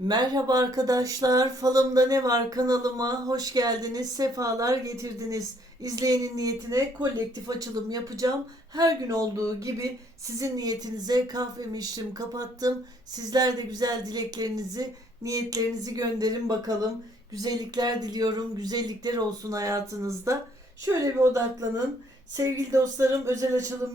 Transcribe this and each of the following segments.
Merhaba arkadaşlar, Falımda Ne Var kanalıma hoş geldiniz, sefalar getirdiniz. İzleyenin niyetine kolektif açılım yapacağım. Her gün olduğu gibi sizin niyetinize kahvemi içtim, kapattım. Sizler de güzel dileklerinizi, niyetlerinizi gönderin bakalım. Güzellikler diliyorum, güzellikler olsun hayatınızda. Şöyle bir odaklanın. Sevgili dostlarım, özel açılım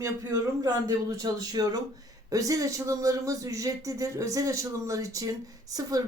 yapıyorum, randevulu çalışıyorum. Özel açılımlarımız ücretlidir. Özel açılımlar için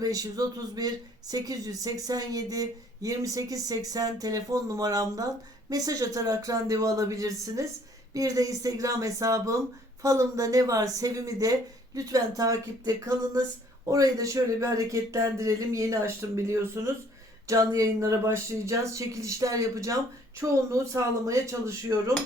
0531 887 2880 telefon numaramdan mesaj atarak randevu alabilirsiniz. Bir de Instagram hesabım falımda ne var sevimi de lütfen takipte kalınız. Orayı da şöyle bir hareketlendirelim. Yeni açtım biliyorsunuz. Canlı yayınlara başlayacağız. Çekilişler yapacağım. Çoğunluğu sağlamaya çalışıyorum.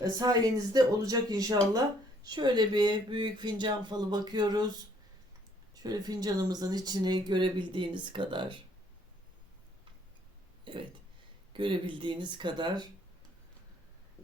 E, Sayenizde olacak inşallah. Şöyle bir büyük fincan falı bakıyoruz. Şöyle fincanımızın içini görebildiğiniz kadar. Evet. Görebildiğiniz kadar.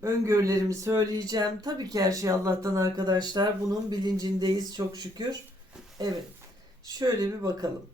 Öngörülerimi söyleyeceğim. Tabii ki her şey Allah'tan arkadaşlar. Bunun bilincindeyiz çok şükür. Evet. Şöyle bir bakalım.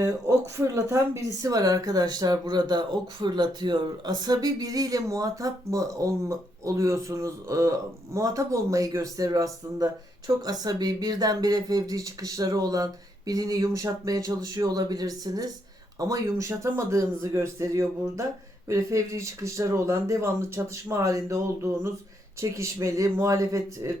Ok fırlatan birisi var arkadaşlar burada. Ok fırlatıyor. Asabi biriyle muhatap mı olma, oluyorsunuz? Ee, muhatap olmayı gösterir aslında. Çok asabi, birdenbire fevri çıkışları olan birini yumuşatmaya çalışıyor olabilirsiniz. Ama yumuşatamadığınızı gösteriyor burada. Böyle fevri çıkışları olan, devamlı çatışma halinde olduğunuz, çekişmeli, muhalefet e,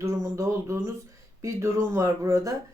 durumunda olduğunuz bir durum var burada.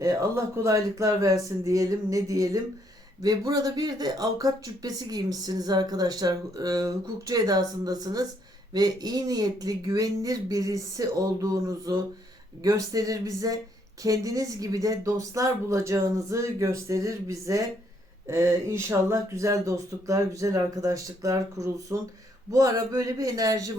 E, Allah kolaylıklar versin diyelim ne diyelim. Ve burada bir de avukat cübbesi giymişsiniz arkadaşlar. E, hukukçu edasındasınız. Ve iyi niyetli güvenilir birisi olduğunuzu gösterir bize. Kendiniz gibi de dostlar bulacağınızı gösterir bize. E, inşallah güzel dostluklar, güzel arkadaşlıklar kurulsun. Bu ara böyle bir enerji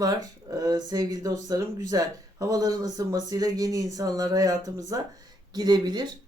var e, sevgili dostlarım. Güzel. Havaların ısınmasıyla yeni insanlar hayatımıza girebilir.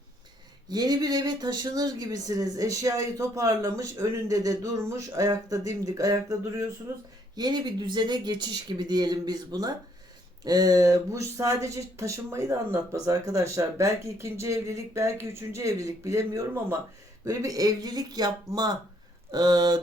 Yeni bir eve taşınır gibisiniz. Eşyayı toparlamış, önünde de durmuş, ayakta dimdik ayakta duruyorsunuz. Yeni bir düzene geçiş gibi diyelim biz buna. Ee, bu sadece taşınmayı da anlatmaz arkadaşlar. Belki ikinci evlilik, belki üçüncü evlilik bilemiyorum ama böyle bir evlilik yapma e,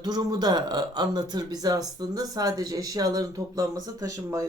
durumu da e, anlatır bize aslında. Sadece eşyaların toplanması, taşınma,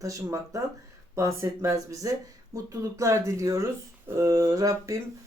taşınmaktan bahsetmez bize. Mutluluklar diliyoruz. Ee, Rabbim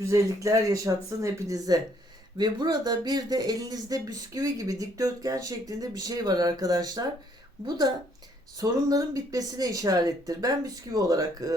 güzellikler yaşatsın hepinize. Ve burada bir de elinizde bisküvi gibi dikdörtgen şeklinde bir şey var arkadaşlar. Bu da sorunların bitmesine işarettir. Ben bisküvi olarak e,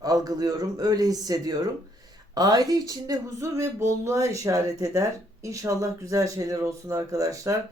algılıyorum, öyle hissediyorum. Aile içinde huzur ve bolluğa işaret eder. İnşallah güzel şeyler olsun arkadaşlar.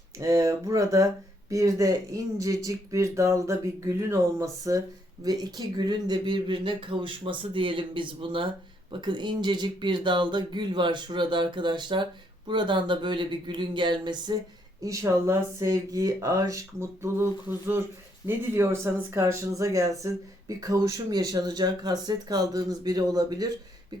Ee, burada bir de incecik bir dalda bir gülün olması ve iki gülün de birbirine kavuşması diyelim biz buna. Bakın incecik bir dalda gül var şurada arkadaşlar. Buradan da böyle bir gülün gelmesi. İnşallah sevgi, aşk, mutluluk, huzur ne diliyorsanız karşınıza gelsin. Bir kavuşum yaşanacak. Hasret kaldığınız biri olabilir. Bir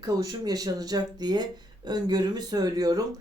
kavuşum yaşanacak diye öngörümü söylüyorum.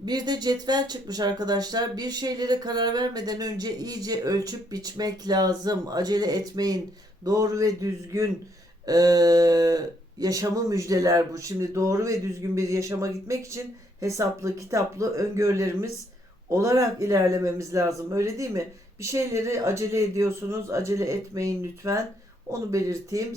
Bir de cetvel çıkmış arkadaşlar. Bir şeylere karar vermeden önce iyice ölçüp biçmek lazım. Acele etmeyin. Doğru ve düzgün eee yaşamı müjdeler bu. Şimdi doğru ve düzgün bir yaşama gitmek için hesaplı, kitaplı öngörülerimiz olarak ilerlememiz lazım. Öyle değil mi? Bir şeyleri acele ediyorsunuz. Acele etmeyin lütfen. Onu belirteyim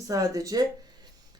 sadece.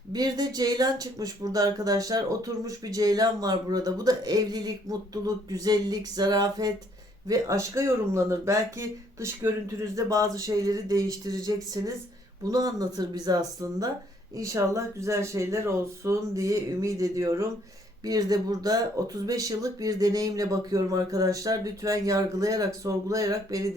Bir de ceylan çıkmış burada arkadaşlar. Oturmuş bir ceylan var burada. Bu da evlilik, mutluluk, güzellik, zarafet ve aşka yorumlanır. Belki dış görüntünüzde bazı şeyleri değiştireceksiniz. Bunu anlatır bize aslında. İnşallah güzel şeyler olsun diye ümit ediyorum. Bir de burada 35 yıllık bir deneyimle bakıyorum arkadaşlar. Lütfen yargılayarak, sorgulayarak beni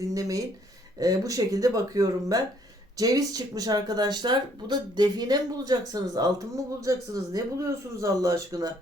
dinlemeyin. Ee, bu şekilde bakıyorum ben. Ceviz çıkmış arkadaşlar. Bu da define mi bulacaksınız? Altın mı bulacaksınız? Ne buluyorsunuz Allah aşkına?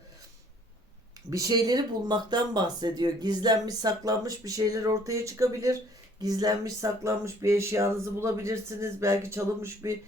Bir şeyleri bulmaktan bahsediyor. Gizlenmiş, saklanmış bir şeyler ortaya çıkabilir. Gizlenmiş, saklanmış bir eşyanızı bulabilirsiniz. Belki çalınmış bir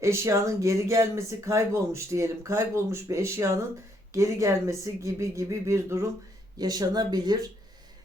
eşyanın geri gelmesi, kaybolmuş diyelim. Kaybolmuş bir eşyanın geri gelmesi gibi gibi bir durum yaşanabilir.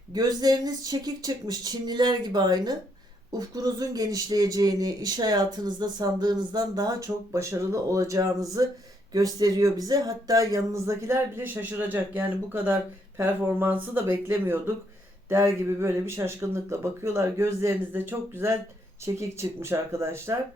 Gözleriniz çekik çıkmış Çinliler gibi aynı. Ufkunuzun genişleyeceğini, iş hayatınızda sandığınızdan daha çok başarılı olacağınızı gösteriyor bize. Hatta yanınızdakiler bile şaşıracak. Yani bu kadar performansı da beklemiyorduk der gibi böyle bir şaşkınlıkla bakıyorlar. Gözlerinizde çok güzel çekik çıkmış arkadaşlar.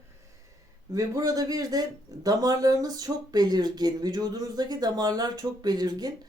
Ve burada bir de damarlarınız çok belirgin. Vücudunuzdaki damarlar çok belirgin.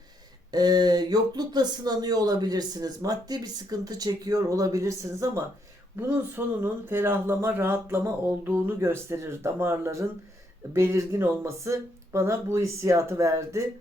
Ee, yoklukla sınanıyor olabilirsiniz. Maddi bir sıkıntı çekiyor olabilirsiniz ama bunun sonunun ferahlama, rahatlama olduğunu gösterir. Damarların belirgin olması bana bu hissiyatı verdi.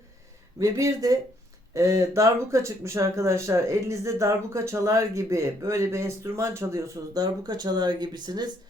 Ve bir de e, darbuka çıkmış arkadaşlar. Elinizde darbuka çalar gibi böyle bir enstrüman çalıyorsunuz. Darbuka çalar gibisiniz.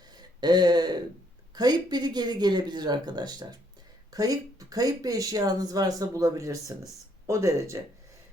E, kayıp biri geri gelebilir arkadaşlar. Kayıp kayıp bir eşyanız varsa bulabilirsiniz. O derece.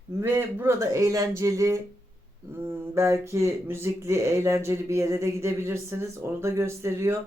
Ve burada eğlenceli hmm, belki müzikli, eğlenceli bir yere de gidebilirsiniz. Onu da gösteriyor.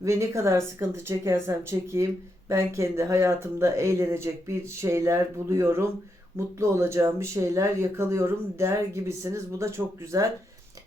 Ve ne kadar sıkıntı çekersem çekeyim ben kendi hayatımda eğlenecek bir şeyler buluyorum. Mutlu olacağım bir şeyler yakalıyorum der gibisiniz. Bu da çok güzel.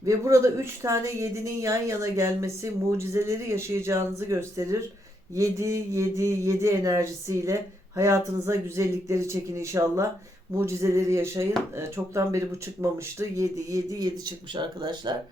Ve burada 3 tane 7'nin yan yana gelmesi mucizeleri yaşayacağınızı gösterir. 7 7 7 enerjisiyle hayatınıza güzellikleri çekin inşallah. Mucizeleri yaşayın. Ee, Çoktan beri bu çıkmamıştı. 7 7 7 çıkmış arkadaşlar.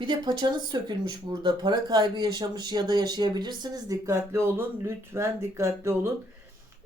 Bir de paçanız sökülmüş burada. Para kaybı yaşamış ya da yaşayabilirsiniz. Dikkatli olun. Lütfen dikkatli olun.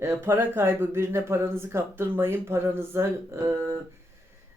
Ee, para kaybı birine paranızı kaptırmayın. Paranıza, e,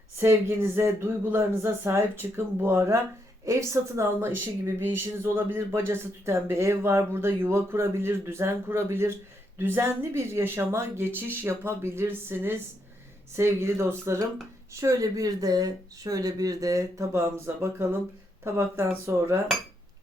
sevginize, duygularınıza sahip çıkın bu ara. Ev satın alma işi gibi bir işiniz olabilir. Bacası tüten bir ev var. Burada yuva kurabilir, düzen kurabilir. Düzenli bir yaşama geçiş yapabilirsiniz sevgili dostlarım. Şöyle bir de şöyle bir de tabağımıza bakalım. Tabaktan sonra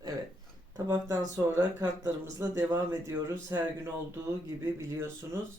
evet tabaktan sonra kartlarımızla devam ediyoruz. Her gün olduğu gibi biliyorsunuz.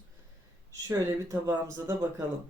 Şöyle bir tabağımıza da bakalım.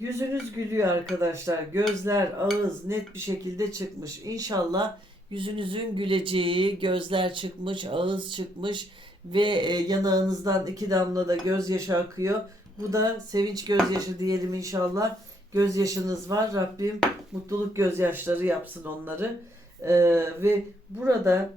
Yüzünüz gülüyor arkadaşlar. Gözler, ağız net bir şekilde çıkmış. İnşallah yüzünüzün güleceği, gözler çıkmış, ağız çıkmış ve e, yanağınızdan iki damla da gözyaşı akıyor. Bu da sevinç gözyaşı diyelim inşallah. Gözyaşınız var. Rabbim mutluluk gözyaşları yapsın onları. Ee, ve burada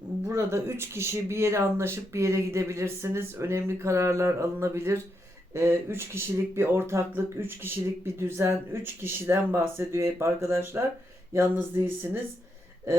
burada üç kişi bir yere anlaşıp bir yere gidebilirsiniz. Önemli kararlar alınabilir. Ee, üç kişilik bir ortaklık, üç kişilik bir düzen, üç kişiden bahsediyor hep arkadaşlar. Yalnız değilsiniz. Ee,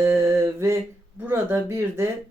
ve burada bir de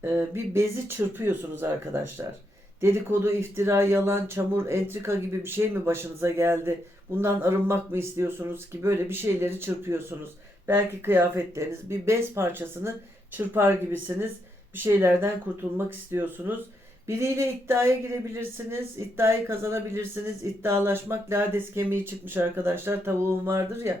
e, bir bezi çırpıyorsunuz arkadaşlar. Dedikodu, iftira, yalan, çamur, entrika gibi bir şey mi başınıza geldi? Bundan arınmak mı istiyorsunuz ki böyle bir şeyleri çırpıyorsunuz? Belki kıyafetleriniz bir bez parçasını çırpar gibisiniz. Bir şeylerden kurtulmak istiyorsunuz. Biriyle iddiaya girebilirsiniz. iddiayı kazanabilirsiniz. İddialaşmak lades kemiği çıkmış arkadaşlar. Tavuğum vardır ya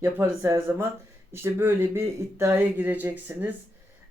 yaparız her zaman. İşte böyle bir iddiaya gireceksiniz.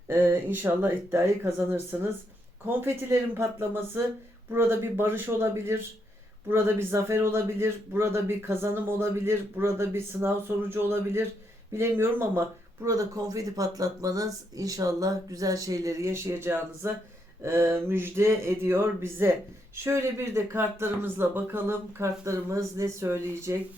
Ee, inşallah iddiayı kazanırsınız. Konfetilerin patlaması burada bir barış olabilir. Burada bir zafer olabilir. Burada bir kazanım olabilir. Burada bir sınav sonucu olabilir. Bilemiyorum ama burada konfeti patlatmanız inşallah güzel şeyleri yaşayacağınıza e, müjde ediyor bize. Şöyle bir de kartlarımızla bakalım. Kartlarımız ne söyleyecek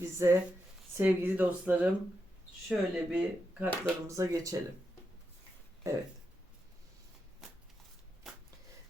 bize sevgili dostlarım. Şöyle bir kartlarımıza geçelim. Evet.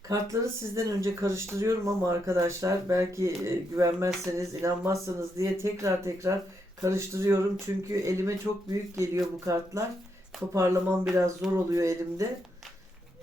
Kartları sizden önce karıştırıyorum ama arkadaşlar belki e, güvenmezseniz, inanmazsanız diye tekrar tekrar karıştırıyorum. Çünkü elime çok büyük geliyor bu kartlar. Toparlamam biraz zor oluyor elimde.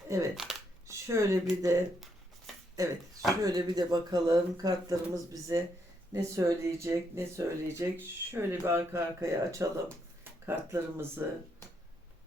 Evet. Şöyle bir de evet, şöyle bir de bakalım kartlarımız bize ne söyleyecek, ne söyleyecek. Şöyle bir arka arkaya açalım kartlarımızı.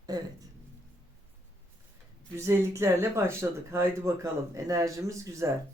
Evet. Güzelliklerle başladık. Haydi bakalım. Enerjimiz güzel.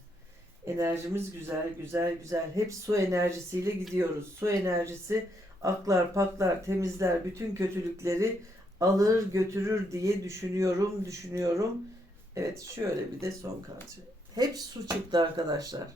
Enerjimiz güzel, güzel, güzel. Hep su enerjisiyle gidiyoruz. Su enerjisi aklar, paklar, temizler, bütün kötülükleri alır, götürür diye düşünüyorum, düşünüyorum. Evet, şöyle bir de son kart. Hep su çıktı arkadaşlar.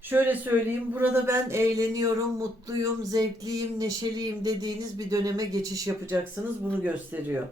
Şöyle söyleyeyim, burada ben eğleniyorum, mutluyum, zevkliyim, neşeliyim dediğiniz bir döneme geçiş yapacaksınız. Bunu gösteriyor.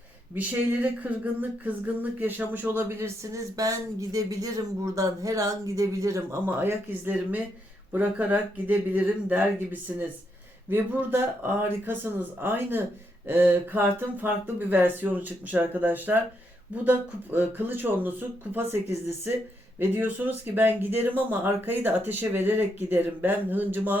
Bir şeylere kırgınlık, kızgınlık yaşamış olabilirsiniz. Ben gidebilirim buradan, her an gidebilirim ama ayak izlerimi bırakarak gidebilirim der gibisiniz. Ve burada harikasınız. Aynı e, kartın farklı bir versiyonu çıkmış arkadaşlar. Bu da e, kılıç onlusu, kupa sekizlisi Ve diyorsunuz ki ben giderim ama arkayı da ateşe vererek giderim. Ben hıncımı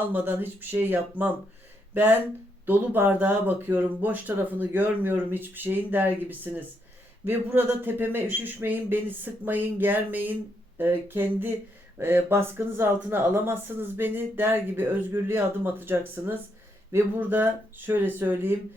almadan hiçbir şey yapmam. Ben dolu bardağa bakıyorum, boş tarafını görmüyorum hiçbir şeyin der gibisiniz. Ve burada tepeme üşüşmeyin, beni sıkmayın, germeyin, e, kendi e, baskınız altına alamazsınız beni der gibi özgürlüğe adım atacaksınız. Ve burada şöyle söyleyeyim,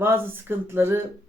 bazı sıkıntıları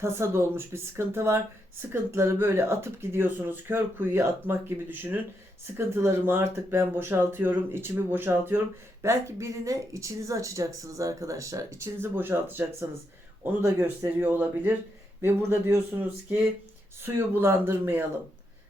tasa dolmuş bir sıkıntı var. Sıkıntıları böyle atıp gidiyorsunuz. Kör kuyuya atmak gibi düşünün. Sıkıntılarımı artık ben boşaltıyorum, içimi boşaltıyorum. Belki birine içinizi açacaksınız arkadaşlar. İçinizi boşaltacaksınız. Onu da gösteriyor olabilir. Ve burada diyorsunuz ki suyu bulandırmayalım.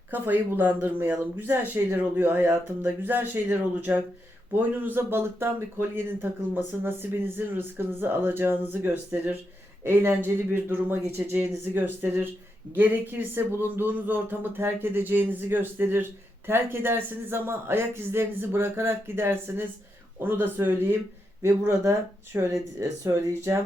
Kafayı bulandırmayalım. Güzel şeyler oluyor hayatımda. Güzel şeyler olacak. Boynunuza balıktan bir kolyenin takılması nasibinizin rızkınızı alacağınızı gösterir. Eğlenceli bir duruma geçeceğinizi gösterir. Gerekirse bulunduğunuz ortamı terk edeceğinizi gösterir. Terk edersiniz ama ayak izlerinizi bırakarak gidersiniz. Onu da söyleyeyim. Ve burada şöyle e, söyleyeceğim.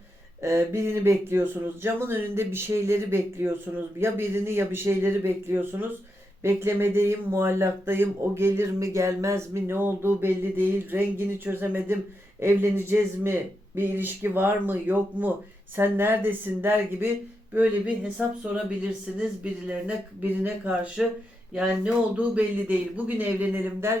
Ee, Birini bekliyorsunuz. Camın önünde bir şeyleri bekliyorsunuz. Ya birini ya bir şeyleri bekliyorsunuz. Beklemedeyim, muallaktayım. O gelir mi, gelmez mi, ne olduğu belli değil. Rengini çözemedim. Evleneceğiz mi? Bir ilişki var mı, yok mu? Sen neredesin der gibi böyle bir hesap sorabilirsiniz birilerine birine karşı. Yani ne olduğu belli değil. Bugün evlenelim der,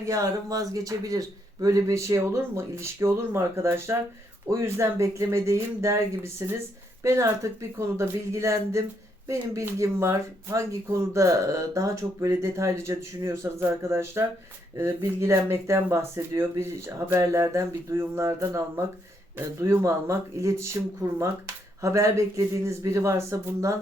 yarın vazgeçebilir. Böyle bir şey olur mu? İlişki olur mu arkadaşlar? O yüzden beklemedeyim der gibisiniz. Ben artık bir konuda bilgilendim. Benim bilgim var. Hangi konuda e, daha çok böyle detaylıca düşünüyorsanız arkadaşlar e, bilgilenmekten bahsediyor. Bir haberlerden, bir duyumlardan almak, e, duyum almak, iletişim kurmak. Haber beklediğiniz biri varsa bundan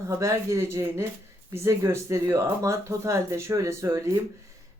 haber geleceğini bize gösteriyor. Ama totalde şöyle söyleyeyim.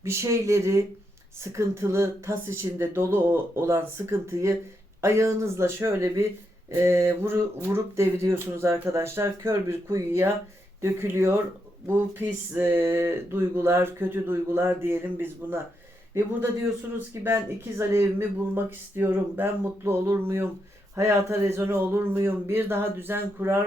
Bir şeyleri sıkıntılı, tas içinde dolu olan sıkıntıyı ayağınızla şöyle bir e, vuru, vurup deviriyorsunuz arkadaşlar. Kör bir kuyuya dökülüyor. Bu pis e, duygular, kötü duygular diyelim biz buna. Ve burada diyorsunuz ki ben ikiz alevimi bulmak istiyorum. Ben mutlu olur muyum? Hayata rezone olur muyum? Bir daha düzen kurar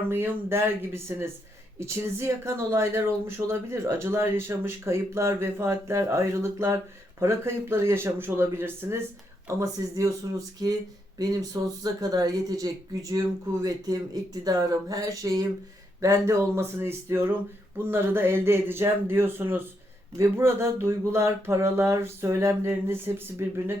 mıyım? der gibisiniz. İçinizi yakan olaylar olmuş olabilir. Acılar yaşamış, kayıplar, vefatler, ayrılıklar, para kayıpları yaşamış olabilirsiniz. Ama siz diyorsunuz ki benim sonsuza kadar yetecek gücüm, kuvvetim, iktidarım, her şeyim bende olmasını istiyorum. Bunları da elde edeceğim diyorsunuz. Ve burada duygular, paralar, söylemleriniz hepsi birbirine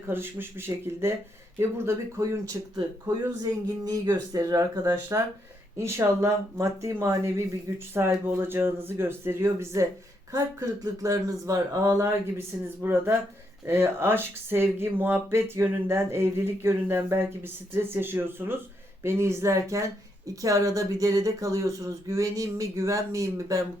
karışmış bir şekilde. Ve burada bir koyun çıktı. Koyun zenginliği gösterir arkadaşlar. İnşallah maddi manevi bir güç sahibi olacağınızı gösteriyor bize. Kalp kırıklıklarınız var, ağlar gibisiniz burada. Ee, aşk, sevgi, muhabbet yönünden, evlilik yönünden belki bir stres yaşıyorsunuz. Beni izlerken iki arada bir derede kalıyorsunuz. Güveneyim mi, güvenmeyeyim mi ben bu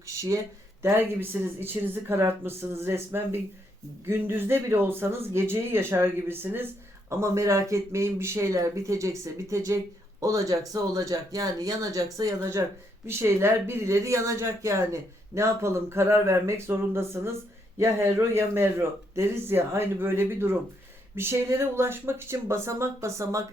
kişiye der gibisiniz. İçinizi karartmışsınız resmen bir gündüzde bile olsanız geceyi yaşar gibisiniz. Ama merak etmeyin bir şeyler bitecekse bitecek, olacaksa olacak. Yani yanacaksa yanacak. Bir şeyler birileri yanacak yani. Ne yapalım karar vermek zorundasınız. Ya hero ya merro deriz ya aynı böyle bir durum. Bir şeylere ulaşmak için basamak basamak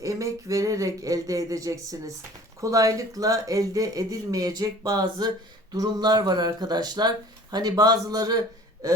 emek vererek elde edeceksiniz. Kolaylıkla elde edilmeyecek bazı durumlar var arkadaşlar. Hani bazıları e,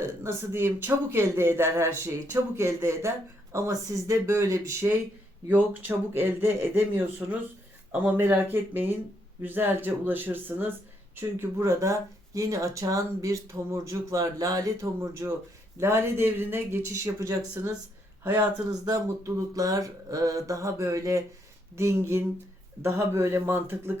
nasıl diyeyim çabuk elde eder her şeyi. Çabuk elde eder ama sizde böyle bir şey yok. Çabuk elde edemiyorsunuz. Ama merak etmeyin güzelce ulaşırsınız. Çünkü burada yeni açan bir tomurcuk var. Lale tomurcuğu. Lale devrine geçiş yapacaksınız. Hayatınızda mutluluklar, e, daha böyle dingin, daha böyle mantıklı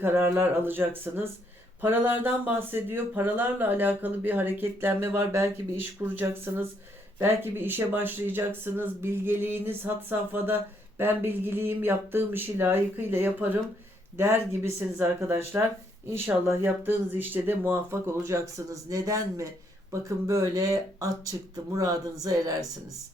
kararlar alacaksınız. Paralardan bahsediyor. Paralarla alakalı bir hareketlenme var. Belki bir iş kuracaksınız. Belki bir işe başlayacaksınız. Bilgeliğiniz had safhada. Ben bilgiliyim, yaptığım işi layıkıyla yaparım der gibisiniz arkadaşlar. İnşallah yaptığınız işte de muvaffak olacaksınız. Neden mi? Bakın böyle at çıktı, muradınıza erersiniz.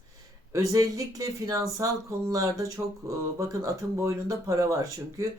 Özellikle finansal konularda çok e, bakın atın boynunda para var çünkü.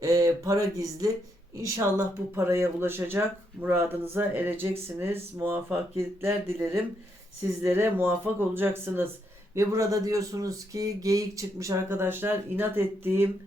E, para gizli. İnşallah bu paraya ulaşacak, muradınıza ereceksiniz. Muvaffakiyetler dilerim. Sizlere muvaffak olacaksınız. Ve burada diyorsunuz ki geyik çıkmış arkadaşlar. İnat ettiğim,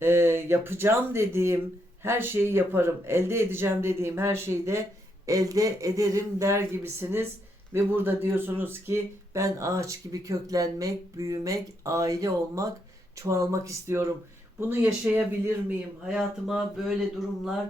e, yapacağım dediğim her şeyi yaparım. Elde edeceğim dediğim her şeyi de elde ederim der gibisiniz. Ve burada diyorsunuz ki ben ağaç gibi köklenmek, büyümek, aile olmak, çoğalmak istiyorum. Bunu yaşayabilir miyim? Hayatıma böyle durumlar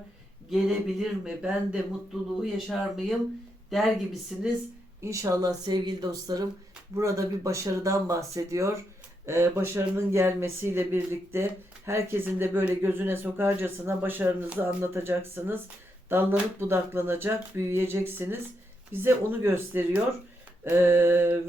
gelebilir mi? Ben de mutluluğu yaşar mıyım? Der gibisiniz. İnşallah sevgili dostlarım burada bir başarıdan bahsediyor. Ee, başarının gelmesiyle birlikte herkesin de böyle gözüne sokarcasına başarınızı anlatacaksınız. Dallanıp budaklanacak, büyüyeceksiniz. Bize onu gösteriyor. Ee,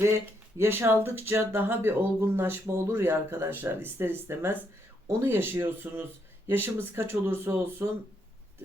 ve yaş aldıkça daha bir olgunlaşma olur ya arkadaşlar ister istemez. Onu yaşıyorsunuz. Yaşımız kaç olursa olsun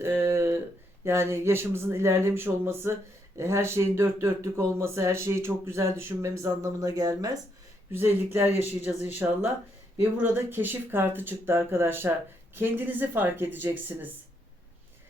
e, yani yaşımızın ilerlemiş olması e, her şeyin dört dörtlük olması, her şeyi çok güzel düşünmemiz anlamına gelmez. Güzellikler yaşayacağız inşallah. Ve burada keşif kartı çıktı arkadaşlar. Kendinizi fark edeceksiniz.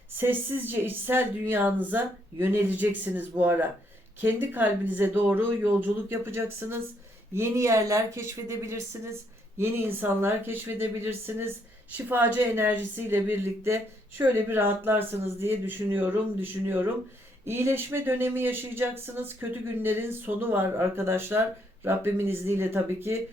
Sessizce içsel dünyanıza yöneleceksiniz bu ara. Kendi kalbinize doğru yolculuk yapacaksınız. Yeni yerler keşfedebilirsiniz. Yeni insanlar keşfedebilirsiniz. Şifacı enerjisiyle birlikte şöyle bir rahatlarsınız diye düşünüyorum, düşünüyorum. İyileşme dönemi yaşayacaksınız. Kötü günlerin sonu var arkadaşlar. Rabbimin izniyle tabii ki.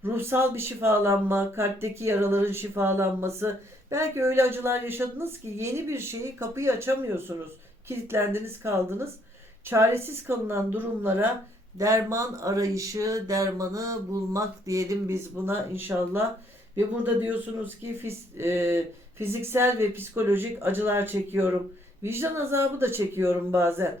Ruhsal bir şifalanma, kalpteki yaraların şifalanması. Belki öyle acılar yaşadınız ki yeni bir şeyi kapıyı açamıyorsunuz. Kilitlendiniz kaldınız. Çaresiz kalınan durumlara derman arayışı, dermanı bulmak diyelim biz buna inşallah. Ve burada diyorsunuz ki fiz, e, fiziksel ve psikolojik acılar çekiyorum. Vicdan azabı da çekiyorum bazen.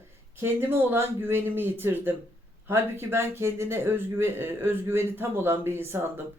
Kendime olan güvenimi yitirdim. Halbuki ben kendine özgüve, e, özgüveni tam olan bir insandım.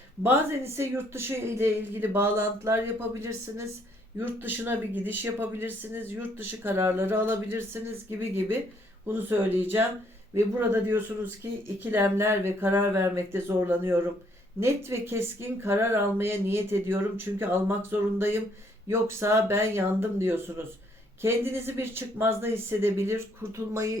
Bazen ise yurt dışı ile ilgili bağlantılar yapabilirsiniz. Yurt dışına bir gidiş yapabilirsiniz. Yurt dışı kararları alabilirsiniz gibi gibi. Bunu söyleyeceğim. Ve burada diyorsunuz ki ikilemler ve karar vermekte zorlanıyorum. Net ve keskin karar almaya niyet ediyorum çünkü almak zorundayım. Yoksa ben yandım diyorsunuz. Kendinizi bir çıkmazda hissedebilir, kurtulmayı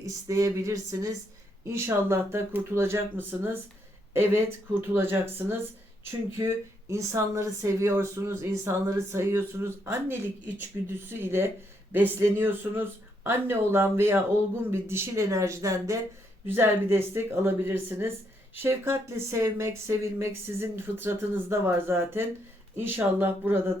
isteyebilirsiniz. İnşallah da kurtulacak mısınız? Evet, kurtulacaksınız. Çünkü insanları seviyorsunuz, insanları sayıyorsunuz. Annelik içgüdüsü ile besleniyorsunuz. Anne olan veya olgun bir dişil enerjiden de güzel bir destek alabilirsiniz. Şefkatle sevmek, sevilmek sizin fıtratınızda var zaten. İnşallah burada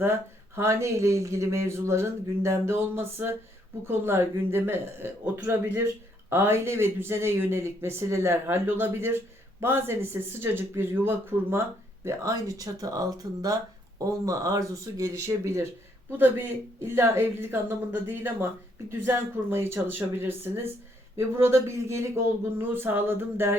da hane ile ilgili mevzuların gündemde olması, bu konular gündeme e, oturabilir. Aile ve düzene yönelik meseleler hallolabilir. Bazen ise sıcacık bir yuva kurma ve aynı çatı altında olma arzusu gelişebilir. Bu da bir illa evlilik anlamında değil ama bir düzen kurmayı çalışabilirsiniz. Ve burada bilgelik olgunluğu sağladım der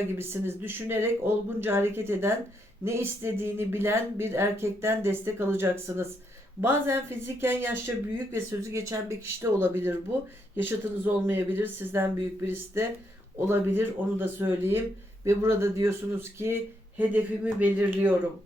gibisiniz. Düşünerek olgunca hareket eden, ne istediğini bilen bir erkekten destek alacaksınız. Bazen fiziken yaşça büyük ve sözü geçen bir kişi de olabilir bu. Yaşıtınız olmayabilir, sizden büyük birisi de olabilir. Onu da söyleyeyim. Ve burada diyorsunuz ki hedefimi belirliyorum.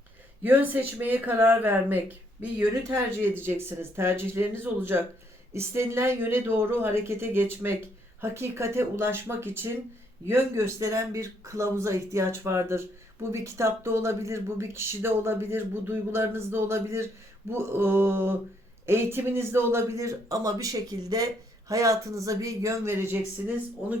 Yön seçmeye karar vermek. Bir yönü tercih edeceksiniz. Tercihleriniz olacak. İstenilen yöne doğru harekete geçmek, hakikate ulaşmak için yön gösteren bir kılavuza ihtiyaç vardır. Bu bir kitapta olabilir, bu bir kişide olabilir, bu duygularınızda olabilir, bu e, eğitiminizde olabilir ama bir şekilde hayatınıza bir yön vereceksiniz. Onu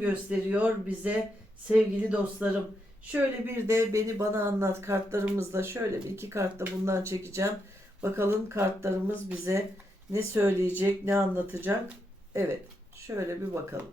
gösteriyor bize sevgili dostlarım. Şöyle bir de beni bana anlat kartlarımızda şöyle bir iki kart da bundan çekeceğim. Bakalım kartlarımız bize ne söyleyecek, ne anlatacak? Evet, şöyle bir bakalım.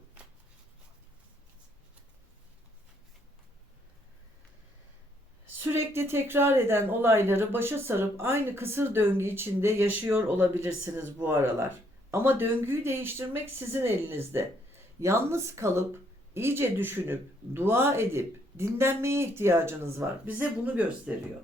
Sürekli tekrar eden olayları başa sarıp aynı kısır döngü içinde yaşıyor olabilirsiniz bu aralar. Ama döngüyü değiştirmek sizin elinizde. Yalnız kalıp, iyice düşünüp, dua edip, dinlenmeye ihtiyacınız var. Bize bunu gösteriyor.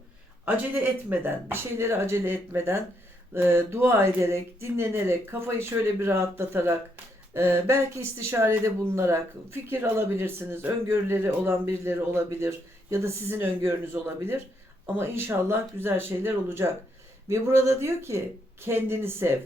Acele etmeden, bir şeyleri acele etmeden e, dua ederek, dinlenerek, kafayı şöyle bir rahatlatarak, e, belki istişarede bulunarak fikir alabilirsiniz. Öngörüleri olan birileri olabilir ya da sizin öngörünüz olabilir. Ama inşallah güzel şeyler olacak. Ve burada diyor ki kendini sev.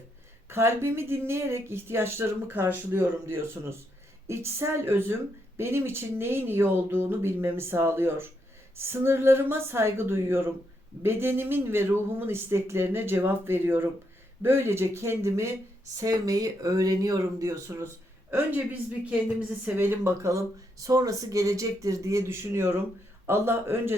Kalbimi dinleyerek ihtiyaçlarımı karşılıyorum diyorsunuz. İçsel özüm benim için neyin iyi olduğunu bilmemi sağlıyor. Sınırlarıma saygı duyuyorum bedenimin ve ruhumun isteklerine cevap veriyorum. Böylece kendimi sevmeyi öğreniyorum diyorsunuz. Önce biz bir kendimizi sevelim bakalım. Sonrası gelecektir diye düşünüyorum. Allah önce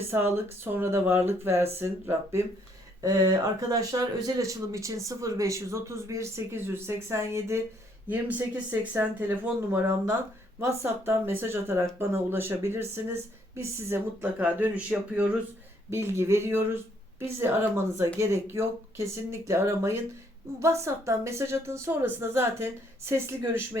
sağlık sonra da varlık versin Rabbim. Ee, arkadaşlar özel açılım için 0531 887 2880 telefon numaramdan WhatsApp'tan mesaj atarak bana ulaşabilirsiniz. Biz size mutlaka dönüş yapıyoruz, bilgi veriyoruz. Bizi aramanıza gerek yok. Kesinlikle aramayın. WhatsApp'tan mesaj atın. Sonrasında zaten sesli görüşme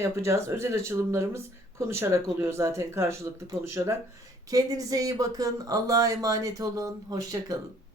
yapacağız. Özel açılımlarımız konuşarak oluyor zaten karşılıklı konuşarak. Kendinize iyi bakın. Allah'a emanet olun. Hoşçakalın.